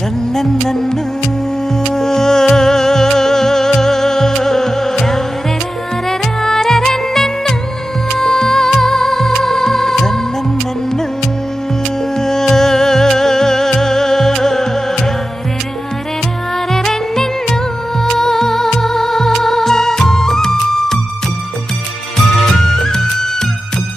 ರನ್ನನ್ನು ರನ್ನನ್ನು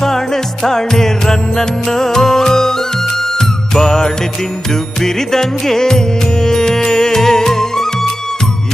ಕಾಣಿಸ್ತಾಳೆ ರನ್ನನ್ನು. ಬಾಳೆದಿಂಡು ಬಿರಿದಂಗೆ.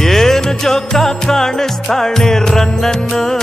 ಏನು ಜೋಕ ಕಾಣಿಸ್ತಾಳೆ ರನ್ನನ್ನು.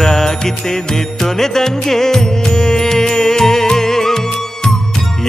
ರಾಗಿತೇನೆ ತೊನೆದಂಗೆ.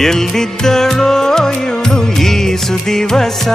ಎಲ್ಲಿದ್ದಳೋ ಇವಳು ಈ ಸುದಿವಸ.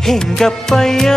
ಹೆಂಗಪ್ಪಯ್ಯ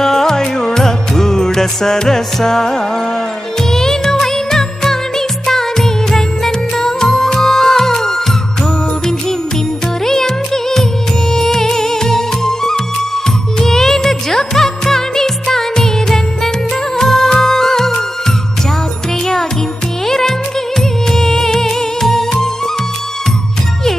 ಇವಳ ಕೂಡ ಸರಸ.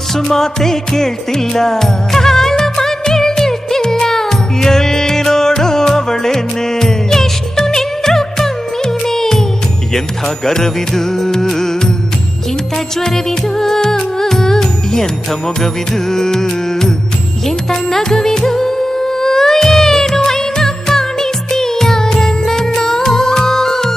ಮನ್ಸು ಮಾತೇ ಕೇಳ್ತಿಲ್ಲ. ಎಲ್ಲಿ ನೋಡು ಅವಳೇನೆ ಎಷ್ಟು ನಿಂದ್ರು ಕಮ್ಮಿನೇ. ಎಂಥ ಗರವಿದು. ಎಂಥ ಜ್ವರವಿದು. ಎಂಥ ಮೊಗವಿದು. ಎಂಥ ನಗುವಿದು.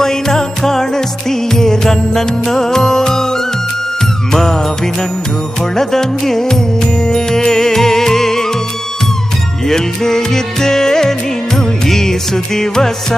ಏನು ವೈನ ಕಾಣಿಸ್ತೀಯೇ ರನ್ನನ್ನು? ಮಾವಿನಣ್ಣು ಹೊಳದಂಗೆ. ಎಲ್ಲೇ ಇದ್ದೆ ನೀನು ಈ ಸುದಿವಸ?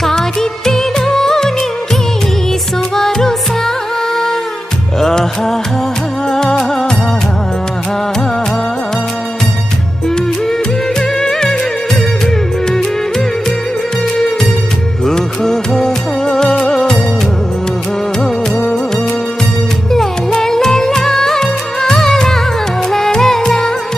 ಕಾದಿದ್ದೇನೋ ನಿಂಗೆ ಈ ಸಾ ಆಹಾ.